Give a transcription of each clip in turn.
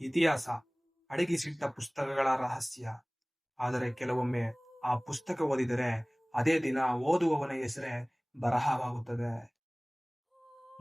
ಇತಿಹಾಸ ಅಡಗಿಸಿಟ್ಟ ಪುಸ್ತಕಗಳ ರಹಸ್ಯ. ಆದರೆ ಕೆಲವೊಮ್ಮೆ ಆ ಪುಸ್ತಕ ಓದಿದರೆ ಅದೇ ದಿನ ಓದುವವನ ಹೆಸರೇ ಬರಹವಾಗುತ್ತದೆ.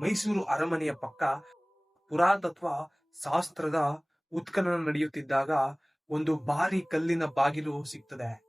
ಮೈಸೂರು ಅರಮನೆಯ ಪಕ್ಕ ಪುರಾತತ್ವ ಶಾಸ್ತ್ರದ ಉತ್ಖನನ ನಡೆಯುತ್ತಿದ್ದಾಗ ಒಂದು ಭಾರಿ ಕಲ್ಲಿನ ಬಾಗಿಲು ಸಿಗ್ತದೆ.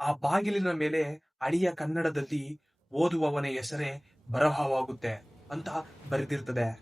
ಆ ಬಾಗಿಲಿನ ಮೇಲೆ ಅಡಿಯ ಕನ್ನಡದಲ್ಲಿ ಓದುವವನ ಹೆಸರೇ ಬರಹವಾಗುತ್ತೆ ಅಂತ ಬರೆದಿರ್ತದೆ.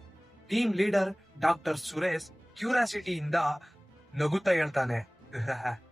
ಟೀಮ್ ಲೀಡರ್ ಡಾಕ್ಟರ್ ಸುರೇಶ್ ಕ್ಯೂರಿಯಾಸಿಟಿಯಿಂದ ನಗುತ್ತಾ ಹೇಳ್ತಾನೆ.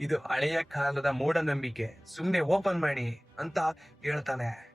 ಇದು ಹಳೆಯ ಕಾಲದ ಮೂಢನಂಬಿಕೆ. ಸುಮ್ನೆ ಓಪನ್ ಮಾಡಿ ಅಂತ ಹೇಳ್ತಾನೆ.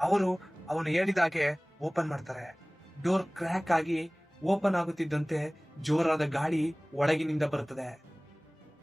ಅವರು, ಅವನು ಹೇಳಿದಾಗೆ ಓಪನ್ ಮಾಡ್ತಾರೆ. ಡೋರ್ ಕ್ರ್ಯಾಕ್ ಆಗಿ ಓಪನ್ ಆಗುತ್ತಿದ್ದಂತೆ ಜೋರಾದ ಗಾಳಿ ಒಳಗಿನಿಂದ ಬರುತ್ತದೆ.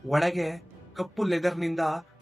ಒಳಗೆ ಕಪ್ಪು ಲೆದರ್ನಿಂದ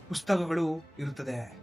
ಪುಸ್ತಕಗಳು ಇರುತ್ತದೆ.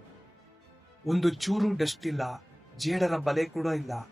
ಒಂದು ಚೂರು ಡಸ್ಟ್ ಇಲ್ಲ, ಜೇಡರ ಬಲೆ ಕೂಡ ಇಲ್ಲ.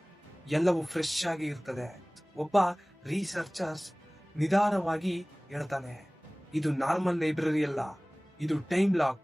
ಎಲ್ಲವೂ ಫ್ರೆಶ್ ಆಗಿ ಇರ್ತದೆ. ಒಬ್ಬ ರಿಸರ್ಚರ್ಸ್ ನಿಧಾನವಾಗಿ ಹೇಳ್ತಾನೆ, ಇದು ನಾರ್ಮಲ್ ಲೈಬ್ರರಿ ಅಲ್ಲ, ಇದು ಟೈಮ್ ಲಾಕ್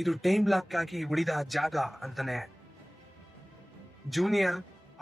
ಇದು ಟೈಮ್ ಲಾಕ್ ಆಗಿ ಉಳಿದ ಜಾಗ ಅಂತಾನೆ. ಜೂನಿಯರ್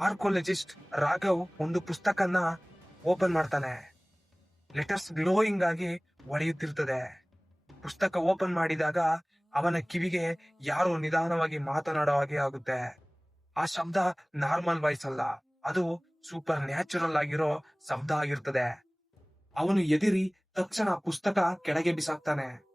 ಆರ್ಕೋಲಜಿಸ್ಟ್ ರಾಘವ್ ಒಂದು ಪುಸ್ತಕನ ಓಪನ್ ಮಾಡ್ತಾನೆ. ಲೆಟರ್ಸ್ ಗ್ಲೋಯಿಂಗ್ ಆಗಿ ಒಡೆಯುತ್ತಿರ್ತದೆ. ಪುಸ್ತಕ ಓಪನ್ ಮಾಡಿದಾಗ ಅವನ ಕಿವಿಗೆ ಯಾರೋ ನಿಧಾನವಾಗಿ ಮಾತನಾಡೋ ಹಾಗೆ ಆಗುತ್ತೆ. ಆ ಶಬ್ದ ನಾರ್ಮಲ್ ವಾಯ್ಸ್ ಅಲ್ಲ, ಅದು ಸೂಪರ್ ನ್ಯಾಚುರಲ್ ಆಗಿರೋ ಶಬ್ದ ಆಗಿರ್ತದೆ. ಅವನು ಎದಿರಿ ತಕ್ಷಣ ಪುಸ್ತಕ ಕೆಳಗೆ ಬಿಸಾಕ್ತಾನೆ.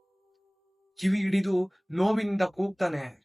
ಕಿವಿ ಹಿಡಿದು ನೋವಿನಿಂದ ಕೂಗ್ತಾನೆ.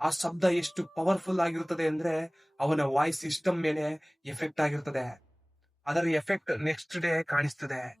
ಆ ಶಬ್ದ ಎಷ್ಟು ಪವರ್ಫುಲ್ ಆಗಿರುತ್ತದೆ ಅಂದ್ರೆ ಅವನ ವಾಯ್ಸ್ ಸಿಸ್ಟಮ್ ಮೇಲೆ ಎಫೆಕ್ಟ್ ಆಗಿರ್ತದೆ. ಅದರ ಎಫೆಕ್ಟ್ ನೆಕ್ಸ್ಟ್ ಡೇ ಕಾಣಿಸ್ತದೆ.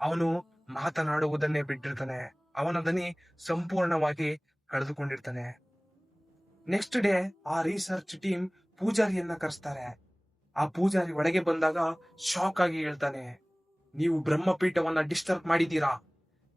ಅವನು ಮಾತನಾಡುವುದನ್ನೇ ಬಿಟ್ಟಿರ್ತಾನೆ. ಅವನ ದನಿ ಸಂಪೂರ್ಣವಾಗಿ ಕಳೆದುಕೊಂಡಿರ್ತಾನೆ. ನೆಕ್ಸ್ಟ್ ಡೇ ಆ ರಿಸರ್ಚ್ ಟೀಮ್ ಪೂಜಾರಿಯನ್ನ ಕರೆಸ್ತಾರೆ. ಆ ಪೂಜಾರಿ ಒಳಗೆ ಬಂದಾಗ ಶಾಕ್ ಆಗಿ ಹೇಳ್ತಾನೆ, ನೀವು ಬ್ರಹ್ಮಪೀಠವನ್ನ ಡಿಸ್ಟರ್ಬ್ ಮಾಡಿದ್ದೀರಾ?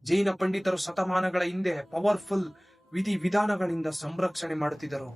ಜೈನ ಪಂಡಿತರು ಶತಮಾನಗಳ ಹಿಂದೆ ಪವರ್ಫುಲ್ ವಿಧಿ ವಿಧಾನಗಳಿಂದ ಸಂರಕ್ಷಣೆ ಮಾಡುತ್ತಿದ್ದರು.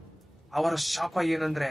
ಅವರ ಶಾಪ ಏನಂದ್ರೆ,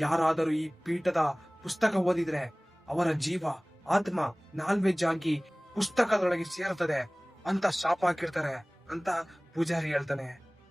ಯಾರಾದರೂ ಈ ಪೀಠದ ಪುಸ್ತಕ ಓದಿದ್ರೆ ಅವರ ಜೀವ, ಆತ್ಮ ನಾನ್ ವೆಜ್ ಆಗಿ ಪುಸ್ತಕದೊಳಗೆ ಸೇರುತ್ತದೆ ಅಂತ ಶಾಪ ಹಾಕಿರ್ತಾರೆ ಅಂತ ಪೂಜಾರಿ ಹೇಳ್ತಾನೆ.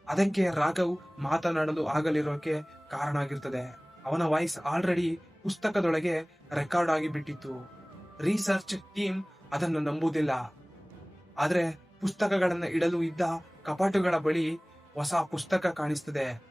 ಅದಕ್ಕೆ ರಾಘವ್ ಮಾತನಾಡಲು ಆಗಲಿರೋಕೆ ಕಾರಣ ಆಗಿರ್ತದೆ. ಅವನ ವಾಯ್ಸ್ ಆಲ್ರೆಡಿ ಪುಸ್ತಕದೊಳಗೆ ರೆಕಾರ್ಡ್ ಆಗಿ ಬಿಟ್ಟಿತ್ತು ರಿಸರ್ಚ್ ಟೀಮ್ ಅದನ್ನು ನಂಬುವುದಿಲ್ಲ ಆದರೆ ಪುಸ್ತಕಗಳನ್ನು ಇಡಲು ಇದ್ದ ಕಪಾಟುಗಳ ಬಳಿ ಹೊಸ ಪುಸ್ತಕ ಕಾಣಿಸ್ತದೆ.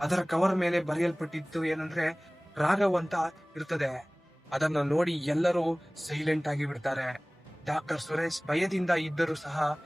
ಅದರ ಕವರ್ ಮೇಲೆ ಬರೆಯಲ್ಪಟ್ಟಿತ್ತು ಏನಂದ್ರೆ, ರಾಘವ್ ಅಂತ ಇರ್ತದೆ. ಅದನ್ನು ನೋಡಿ ಎಲ್ಲರೂ ಸೈಲೆಂಟ್ ಆಗಿ ಬಿಡ್ತಾರೆ. ಡಾಕ್ಟರ್ ಸುರೇಶ್ ಭಯದಿಂದ ಇದ್ದರೂ ಸಹ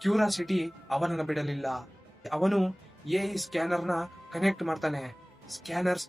ಕ್ಯೂರಾಸಿಟಿ ಅವನನ್ನು ಬಿಡಲಿಲ್ಲ. ಅವನು ಎ ಸ್ಕ್ಯಾನರ್ನ ಕನೆಕ್ಟ್ ಮಾಡ್ತಾನೆ. ಸ್ಕ್ಯಾನರ್ಸ್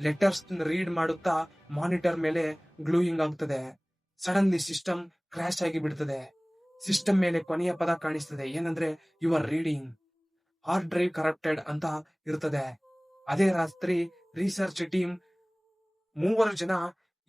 ಲೆಟರ್ಸ್ ರೀಡ್ ಮಾಡುತ್ತಾ ಮಾನಿಟರ್ ಮೇಲೆ ಗ್ಲೂಯಿಂಗ್ ಆಗ್ತದೆ. ಸಡನ್ಲಿ ಸಿಸ್ಟಮ್ ಕ್ರಾಶ್ ಆಗಿ ಬಿಡ್ತದೆ. ಸಿಸ್ಟಮ್ ಮೇಲೆ ಕೊನೆಯ ಪದ ಕಾಣಿಸ್ತದೆ. ಏನಂದ್ರೆ your reading hard drive corrupted ಅಂತ ಇರ್ತದೆ. ಅದೇ ರಾತ್ರಿ ರಿಸರ್ಚ್ ಟೀಮ್ ಮೂವರು ಜನ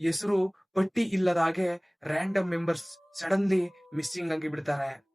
ಹೆಸರು ಪಟ್ಟಿ ಇಲ್ಲದ ಹಾಗೆ ರ್ಯಾಂಡಮ್ ಮೆಂಬರ್ಸ್ ಸಡನ್ಲಿ ಮಿಸ್ಸಿಂಗ್ ಆಗಿ ಬಿಡ್ತಾರೆ.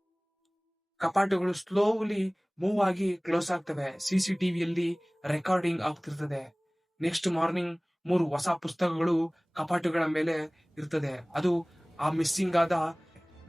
ಕಪಾಟುಗಳು ಸ್ಲೋಲಿ ಮೂವ್ ಆಗಿ ಕ್ಲೋಸ್ ಆಗ್ತವೆ. ಸಿಸಿಟಿವಿಯಲ್ಲಿ ರೆಕಾರ್ಡಿಂಗ್ ಆಗ್ತಿರ್ತದೆ. ನೆಕ್ಸ್ಟ್ ಮಾರ್ನಿಂಗ್ ಮೂರು ಹೊಸ ಪುಸ್ತಕಗಳು ಕಪಾಟುಗಳ ಮೇಲೆ ಇರ್ತದೆ. ಅದು ಆ ಮಿಸ್ಸಿಂಗ್ ಆದ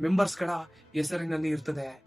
ಮೆಂಬರ್ಸ್ಗಳ ಹೆಸರಿನಲ್ಲಿ ಇರ್ತದೆ.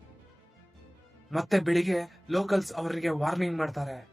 ಮತ್ತೆ ಬೆಳಿಗ್ಗೆ ಲೋಕಲ್ಸ್ ಅವರಿಗೆ ವಾರ್ನಿಂಗ್ ಮಾಡ್ತಾರೆ.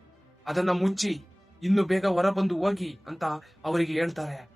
ಅದನ್ನ ಮುಚ್ಚಿ ಇನ್ನು ಬೇಗ ಹೊರಬಂದು ಹೋಗಿ ಅಂತ ಅವರಿಗೆ ಹೇಳ್ತಾರೆ.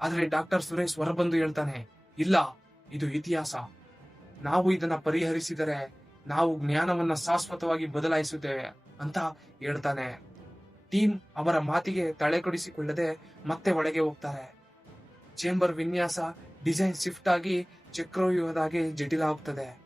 ಆದರೆ ಡಾಕ್ಟರ್ ಸುರೇಶ್ ಹೊರಬಂದು ಹೇಳ್ತಾನೆ, ಇಲ್ಲ, ಇದು ಇತಿಹಾಸ. ನಾವು ಇದನ್ನ ಪರಿಹರಿಸಿದರೆ ನಾವು ಜ್ಞಾನವನ್ನ ಶಾಶ್ವತವಾಗಿ ಬದಲಾಯಿಸುತ್ತೇವೆ, ಅಂತ ಹೇಳ್ತಾನೆ. ಟೀಮ್ ಅವರ ಮಾತಿಗೆ ತಲೆಕೊಡಿಸಿಕೊಳ್ಳದೆ ಮತ್ತೆ ಒಳಗೆ ಹೋಗ್ತಾರೆ. ಚೇಂಬರ್ ವಿನ್ಯಾಸ ಡಿಸೈನ್ ಶಿಫ್ಟ್ ಆಗಿ ಚಕ್ರವ್ಯೂಹದ ಹಾಗೆ ಜಟಿಲ ಆಗ್ತದೆ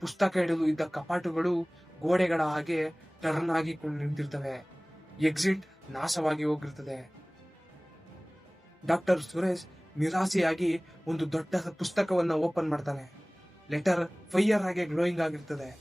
ಪುಸ್ತಕ ಇಡಲು ಇದ್ದ ಕಪಾಟುಗಳು ಗೋಡೆಗಳ ಹಾಗೆ ಟರ್ನ್ ಆಗಿ ನಿಂತಿರ್ತವೆ. ಎಕ್ಸಿಟ್ ನಾಶವಾಗಿ ಹೋಗಿರ್ತದೆ. ಡಾಕ್ಟರ್ ಸುರೇಶ್ ನಿರಾಸೆಯಾಗಿ ಒಂದು ದೊಡ್ಡ ಪುಸ್ತಕವನ್ನ ಓಪನ್ ಮಾಡ್ತಾನೆ. ಲೆಟರ್ ಫೈಯರ್ ಆಗಿ ಗ್ಲೋಯಿಂಗ್ ಆಗಿರ್ತದೆ.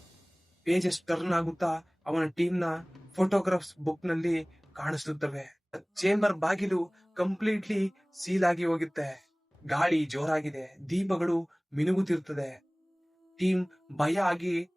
ಪೇಜಸ್ ಟರ್ನ್ ಆಗುತ್ತಾ ಅವನ ಟೀಮ್ನ ಫೋಟೋಗ್ರಾಫ್ಸ್ ಬುಕ್ನಲ್ಲಿ ಕಾಣಿಸುತ್ತವೆ. ಚೇಂಬರ್ ಬಾಗಿಲು ಕಂಪ್ಲೀಟ್ಲಿ ಸೀಲ್ ಆಗಿ ಹೋಗುತ್ತೆ. ಗಾಳಿ ಜೋರಾಗಿದೆ. ದೀಪಗಳು ಮಿನುಗುತ್ತಿರ್ತದೆ ಟೀಮ್ ಭಯ ಆಗಿ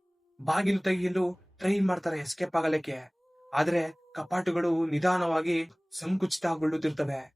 ಬಾಗಿಲು ತೆಗೆಯಲು ಟ್ರೈ ಮಾಡ್ತಾರೆ ಎಸ್ಕೇಪ್ ಆಗಲಿಕ್ಕೆ. ಆದ್ರೆ ಕಪಾಟುಗಳು ನಿಧಾನವಾಗಿ ಸಂಕುಚಿತಗೊಳ್ಳುತ್ತಿರ್ತವೆ.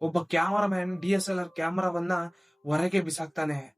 ಒಬ್ಬ cameraman D S L R ಕ್ಯಾಮರಾವನ್ನ ಹೊರಗೆ ಬಿಸಾಕ್ತಾನೆ.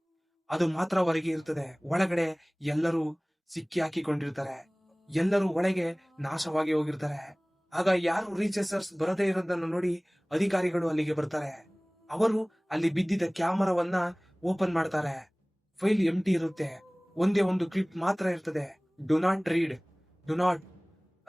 ಅದು ಮಾತ್ರ ಹೊರಗೆ ಇರ್ತದೆ. ಒಳಗಡೆ ಎಲ್ಲರೂ ಸಿಕ್ಕಿ ಹಾಕಿಕೊಂಡಿರ್ತಾರೆ ಎಲ್ಲರೂ ಒಳಗೆ ನಾಶವಾಗಿ ಹೋಗಿರ್ತಾರೆ. ಆಗ ಯಾರು ರೀಚೆಸರ್ಸ್ ಬರದೇ ಇರೋದನ್ನು ನೋಡಿ ಅಧಿಕಾರಿಗಳು ಅಲ್ಲಿಗೆ ಬರ್ತಾರೆ. ಅವರು ಅಲ್ಲಿ ಬಿದ್ದಿದ್ದ ಕ್ಯಾಮರಾವನ್ನ ಓಪನ್ ಮಾಡ್ತಾರೆ. ಫೈಲ್ ಎಂಟಿ ಇರುತ್ತೆ. ಒಂದೇ ಒಂದು ಕ್ಲಿಪ್ ಮಾತ್ರ ಇರ್ತದೆ. Do not read do not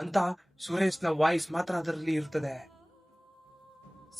ಅಂತ ಸುರೇಶ್ನ ವಾಯ್ಸ್ ಮಾತ್ರ ಅದರಲ್ಲಿ ಇರ್ತದೆ.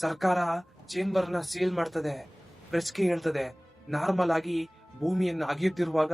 ಸರ್ಕಾರ ಚೇಂಬರ್ನ ಸೀಲ್ ಮಾಡ್ತದೆ ಪ್ರೆಸ್ಗೆ ಹೇಳ್ತದೆ. ನಾರ್ಮಲ್ ಆಗಿ ಭೂಮಿಯನ್ನು ಅಗೆಯುತ್ತಿರುವಾಗ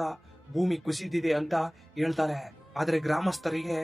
ಭೂಮಿ ಕುಸಿದಿದೆ ಅಂತ ಹೇಳ್ತಾರೆ. ಆದ್ರೆ ಗ್ರಾಮಸ್ಥರಿಗೆ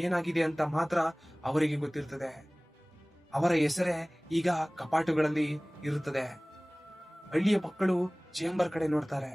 ಏನಾಗಿದೆ ಅಂತ ಮಾತ್ರ ಅವರಿಗೆ ಗೊತ್ತಿರ್ತದೆ. ಅವರ ಹೆಸರೇ ಈಗ ಕಪಾಟುಗಳಲ್ಲಿ ಇರುತ್ತದೆ. ಹಳ್ಳಿಯ ಮಕ್ಕಳು ಚೇಂಬರ್ ಕಡೆ ನೋಡ್ತಾರೆ.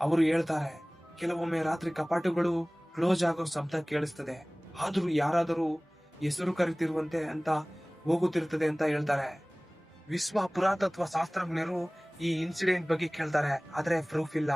ಅವರು ಹೇಳ್ತಾರೆ, ಕೆಲವೊಮ್ಮೆ ರಾತ್ರಿ ಕಪಾಟುಗಳು ಕ್ಲೋಸ್ ಆಗೋ ಶಬ್ದ ಕೇಳಿಸ್ತದೆ. ಆದ್ರೂ ಯಾರಾದರೂ ಹೆಸರು ಕರಿತಿರುವಂತೆ ಅಂತ ಹೋಗುತ್ತಿರುತ್ತದೆ ಅಂತ ಹೇಳ್ತಾರೆ. ವಿಶ್ವ ಪುರಾತತ್ವ ಶಾಸ್ತ್ರಜ್ಞರು ಈ ಇನ್ಸಿಡೆಂಟ್ ಬಗ್ಗೆ ಕೇಳ್ತಾರೆ, ಆದ್ರೆ ಪ್ರೂಫ್ ಇಲ್ಲ.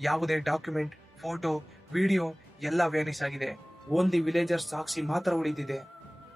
ಯಾವುದೇ ಡಾಕ್ಯುಮೆಂಟ್ ಫೋಟೋ ವಿಡಿಯೋ ಎಲ್ಲ ವ್ಯಾನಿಸ್ ಆಗಿದೆ. ಓನ್ಲಿ ವಿಲೇಜರ್ ಸಾಕ್ಷಿ ಮಾತ್ರ ಉಳಿದಿದೆ.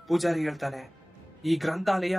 ಪೂಜಾರಿ ಹೇಳ್ತಾನೆ, ಈ ಗ್ರಂಥಾಲಯ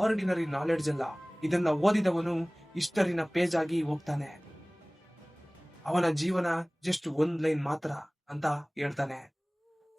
ಆರ್ಡಿನರಿ ನಾಲೆಡ್ಜ್ ಅಲ್ಲ. ಇದನ್ನ ಓದಿದವನು ಇಷ್ಟರಿನ ಪೇಜ್ ಆಗಿ ಹೋಗ್ತಾನೆ. ಅವನ ಜೀವನ ಜಸ್ಟ್ ಒಂದ್ ಲೈನ್ ಮಾತ್ರ ಅಂತ ಹೇಳ್ತಾನೆ.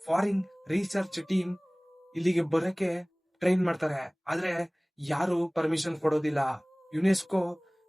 ಫಾರಿನ್ ರಿಸರ್ಚ್ ಟೀಮ್ ಇಲ್ಲಿಗೆ ಬರಕ್ಕೆ ಟ್ರೈನ್ ಮಾಡ್ತಾರೆ. ಆದ್ರೆ ಯಾರು ಪರ್ಮಿಷನ್ ಕೊಡೋದಿಲ್ಲ. ಯುನೆಸ್ಕೋ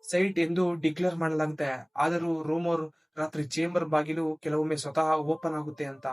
ಸೈಟ್ ಎಂದು ಡಿಕ್ಲೇರ್ ಮಾಡಲಾಗುತ್ತೆ. ಆದರೂ ರೂಮರ್ ರಾತ್ರಿ ಚೇಂಬರ್ ಬಾಗಿಲು ಕೆಲವೊಮ್ಮೆ ಸ್ವತಃ ಓಪನ್ ಆಗುತ್ತೆ ಅಂತ.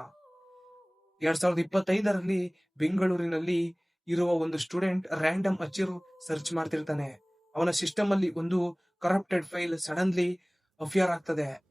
ಎರಡ್ ಸಾವಿರದ ಇಪ್ಪತ್ತೈದರಲ್ಲಿ ಬೆಂಗಳೂರಿನಲ್ಲಿ ಇರುವ ಒಂದು ಸ್ಟೂಡೆಂಟ್ ರ್ಯಾಂಡಮ್ ಅಚ್ಚಿರು ಸರ್ಚ್ ಮಾಡ್ತಿರ್ತಾನೆ. ಅವನ ಸಿಸ್ಟಮ್ ಅಲ್ಲಿ ಒಂದು ಕರಪ್ಟೆಡ್ ಫೈಲ್ ಸಡನ್ಲಿ ಅಫಿಯರ್ ಆಗ್ತದೆ.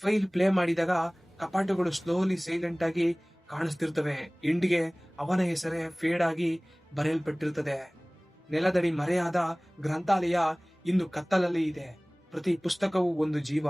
ಫೈಲ್ ಪ್ಲೇ ಮಾಡಿದಾಗ ಕಪಾಟುಗಳು ಸ್ಲೋಲಿ ಸೈಲೆಂಟ್ ಆಗಿ ಕಾಣಿಸ್ತಿರ್ತವೆ. ಇಂಡಿಗೆ ಅವನ ಹೆಸರೇ ಫೇಡ್ ಆಗಿ ಬರೆಯಲ್ಪಟ್ಟಿರ್ತದೆ. ನೆಲದಡಿ ಮರೆಯಾದ ಗ್ರಂಥಾಲಯ ಇಂದು ಕತ್ತಲಲ್ಲಿ ಇದೆ. ಪ್ರತಿ ಪುಸ್ತಕವು ಒಂದು ಜೀವ.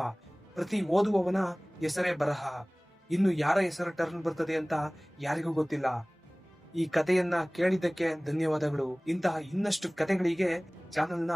ಪ್ರತಿ ಓದುವವನ ಹೆಸರೇ ಬರಹ. ಇನ್ನು ಯಾರ ಹೆಸರು ಟರ್ನ್ ಬರ್ತದೆ ಅಂತ ಯಾರಿಗೂ ಗೊತ್ತಿಲ್ಲ. ಈ ಕಥೆಯನ್ನ ಕೇಳಿದ್ದಕ್ಕೆ ಧನ್ಯವಾದಗಳು. ಇಂತಹ ಇನ್ನಷ್ಟು ಕಥೆಗಳಿಗೆ ಚಾನೆಲ್ನ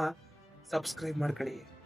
ಸಬ್ಸ್ಕ್ರೈಬ್ ಮಾಡ್ಕೊಳ್ಳಿ.